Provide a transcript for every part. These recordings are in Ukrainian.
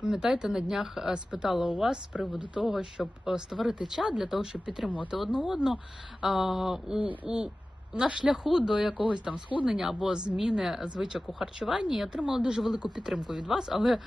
Пам'ятаєте, на днях е, спитала у вас з приводу того, щоб е, створити чат для того, щоб підтримувати одну а, у, у на шляху до якогось там схуднення або зміни звичок у харчуванні. Я отримала дуже велику підтримку від вас, але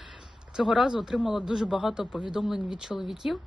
цього разу отримала дуже багато повідомлень від чоловіків.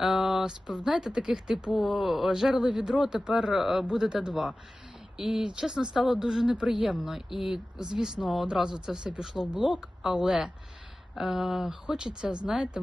Е, Знаєте, таких типу жерли відро, тепер будете два. І чесно, стало дуже неприємно. І, звісно, одразу це все пішло в блок, але хочеться, знаєте,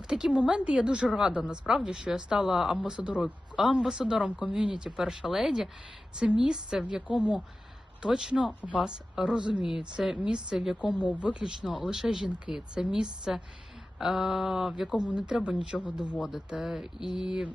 в такі моменти я дуже рада насправді, що я стала амбасадором, амбасадором ком'юніті Перша леді. Це місце, в якому точно вас розуміють. Це місце, в якому виключно лише жінки. Це місце, е, в якому не треба нічого доводити. І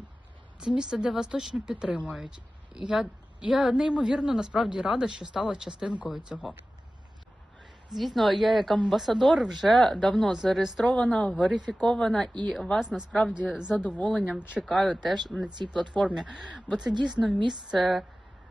це місце, де вас точно підтримують. Я, я неймовірно насправді рада, що стала частинкою цього. Звісно, я як амбасадор вже давно зареєстрована, верифікована, і вас насправді з задоволенням чекаю теж на цій платформі, бо це дійсно місце,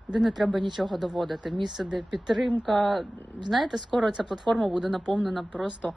де не треба нічого доводити. Місце, де підтримка. Знаєте, скоро ця платформа буде наповнена просто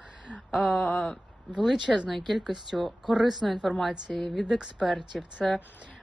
е, величезною кількістю корисної інформації від експертів. Це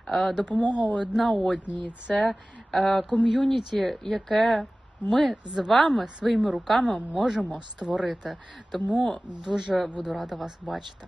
е, допомога одна одній, це е, ком'юніті, яке ми з вами своїми руками можемо створити. Тому дуже буду рада вас бачити.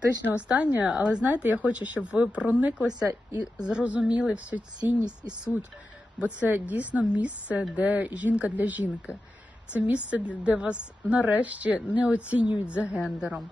Точно останнє, але знаєте, я хочу, щоб ви прониклися і зрозуміли всю цінність і суть, бо це дійсно місце, де жінка для жінки. Це місце, де вас нарешті не оцінюють за гендером,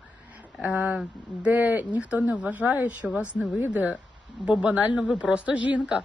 е, де ніхто не вважає, що вас не вийде, бо банально ви просто жінка.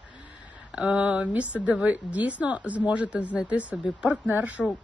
Е, Місце, де ви дійсно зможете знайти собі партнершу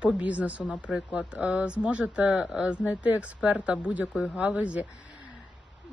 по бізнесу, наприклад, Е, зможете е, знайти експерта будь-якої галузі.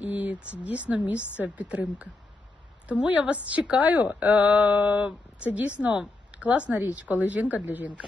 І це дійсно місце підтримки. Тому я вас чекаю. Це дійсно класна річ, коли жінка для жінки.